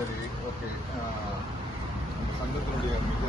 சரி ஓகே நம்ம சங்கத்தினுடைய மிக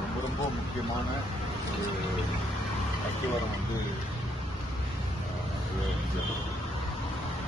ரொம்ப ரொம்ப முக்கியமான ஒரு அத்திவாரம் வந்து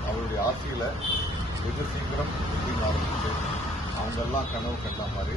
அவருடைய ஆசையில் வெகு சீக்கிரம் பில்டிங் ஆரம்பிச்சு அவங்கெல்லாம் கனவு கட்ட மாதிரி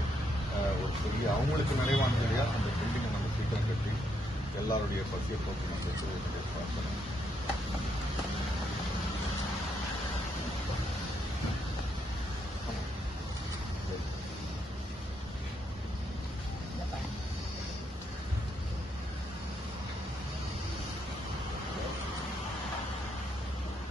ஒரு பெரிய அவங்களுக்கு நிறைவானபடியா அந்த பில்டிங்கை நம்ம சீக்கிரம் கட்டி எல்லாருடைய பசியை போக்கணும்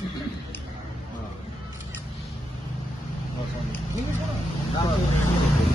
嗯うそう、みん。